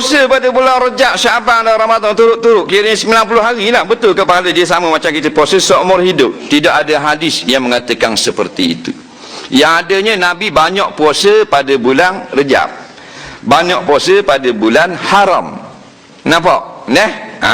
Puasa pada bulan Rejab, Syaban dan Ramadan turut-turut kiranya 90 hari lah. Betul ke pahala dia sama macam kita puasa seumur hidup? Tidak ada hadis yang mengatakan seperti itu. Yang adanya Nabi banyak puasa pada bulan Rejab. Banyak puasa pada bulan haram. Nampak? Nah. Ha.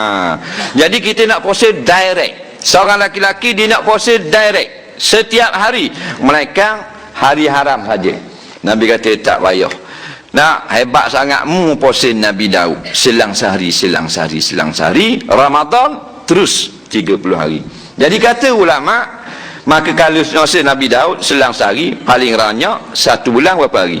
Jadi kita nak puasa direct. Seorang laki-laki dia nak puasa direct. Setiap hari. Melainkan hari haram saja. Nabi kata tak payah. Nak hebat sangatmu puasa Nabi Daud. Selang sehari, selang sehari, selang sehari. Ramadan terus 30 hari. Jadi kata ulama, maka kalau puasa Nabi Daud selang sehari, paling banyak satu bulan berapa hari?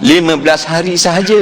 15 hari sahaja.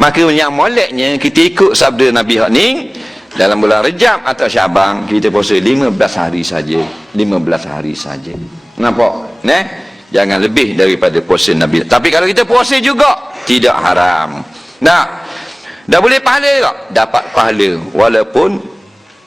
Maka yang moleknya kita ikut sabda Nabi Hak ni dalam bulan Rejab atau Syabang kita puasa 15 hari saja. 15 hari saja. Nampak? Neh? Jangan lebih daripada puasa Nabi. Tapi kalau kita puasa juga tidak haram. Nah, dah boleh pahala tak? Dapat pahala walaupun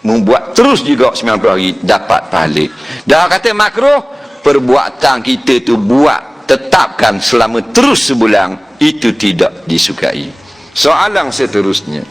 membuat terus juga 90 hari dapat pahala. Dah kata makruh perbuatan kita tu buat tetapkan selama terus sebulan itu tidak disukai soalan seterusnya